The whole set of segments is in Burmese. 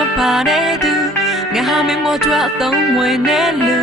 မပါတဲ့သူငါဟာမင်းမထွက်အသုံးဝင်နေလူ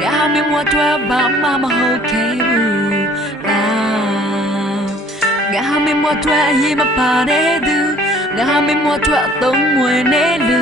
ငါဟာမင်းမထွက်ဘာမှမဟုတ်ခဲ့ဘူးလားငါဟာမင်းမထွက်အရေးမပါတဲ့သူငါဟာမင်းမထွက်အသုံးဝင်နေလူ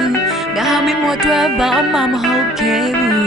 ငါဟာမင်းမထွက်ဘာမှမဟုတ်ခဲ့ဘူး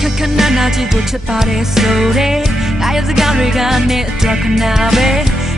ခခနာနာကြီးကိုချစ်ပါတယ်ဆိုတဲ့အားရစကားတွေကနဲ့အတွက်ခနာပဲ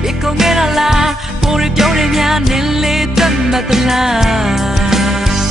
ဒီကုန်ခဲ့ရလားပိုရီပြောရများနင်းလေးတတ်မှတ်သလား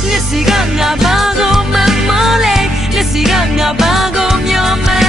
လက်စီကငါဘာကိုမမလဲလက်စီကငါဘာကိုမျောမှ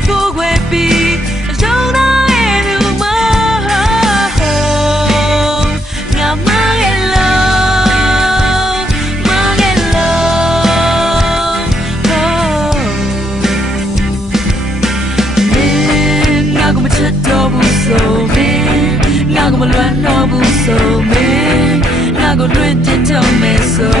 မလွမ်းတော့ဘူးဆိုမင်းငါကိုလွင့်ကျင်ချုံမယ်ဆို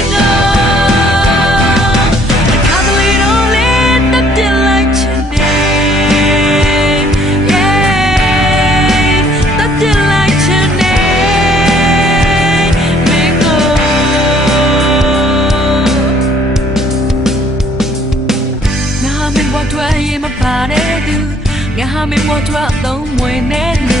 ဟာမင်းဘွားထွက်သုံးမွေနဲ့လူ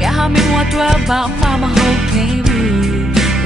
ငါဟာမင်းဘွားထွက်ဘာမှမဟုတ်ခဲ့ဘူး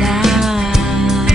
လား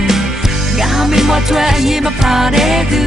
ငါဟာမင်းမထွက်အရင်မပါတဲ့သူ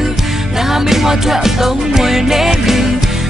ငါဟာမင်းမထွက်အသုံးဝင်နေလူ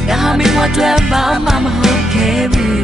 ငါဟာမင်းမထွက်ဘာမှမဟုတ်ခဲ့ဘူး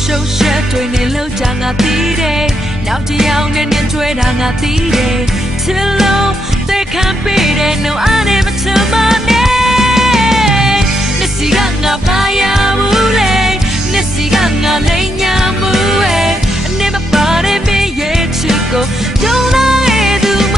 ရှုပ်ရှက်တွေနေလို့ကြာငါတီးတယ်နောက်တစ်ယောက်နဲ့နဲ့ကျွဲတာငါတီးတယ်ချစ်လို့သိခံပေးတဲ့ no အား ပါရဘူးလေနစ်စီကငါလိမ်ညာမှုရဲ့အနေမပါတဲ့မင်းရဲ့ချစ်ကိုကြုံလာရဲ့သူမ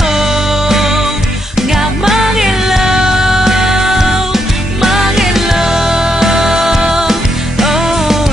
ဟုတ်ငါမငယ်လို့မငယ်လို့ oh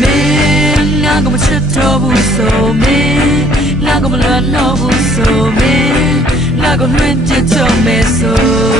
မင်းငါကမချစ်တော့ဘူးဆိုမင်းငါကမလွတ်တော့ဘူးဆိုမင်းငါကလွင့်ချစ်ချင်မယ်ဆိုလေအ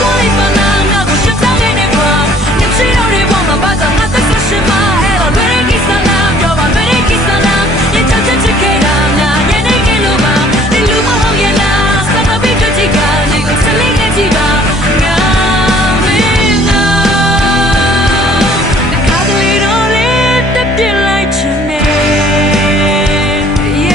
တိတ်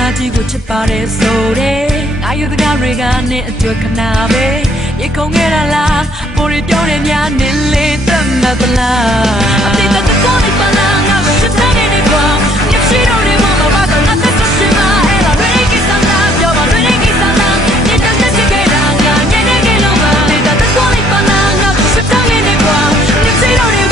နာကြီးကိုချစ်ပါတယ်ဆိုတဲ့အာယုဒကတွေကနဲ့အတွက်ခဏပဲရေခုန်ခဲ့တာလားပိုရီပြောတယ်များနင်းလေးသတ်မှတ်သလားအတိတ်တကောလေးပါလားငါကိုချစ်တဲ့နေကွာ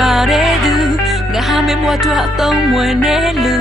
ပါတဲ့သူငါမင်းမတွေ့အသုံးဝင်နေလူ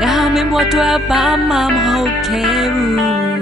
ငါမင်းမတွေ့ဘာမှမဟုတ်ခဲ့ဘူး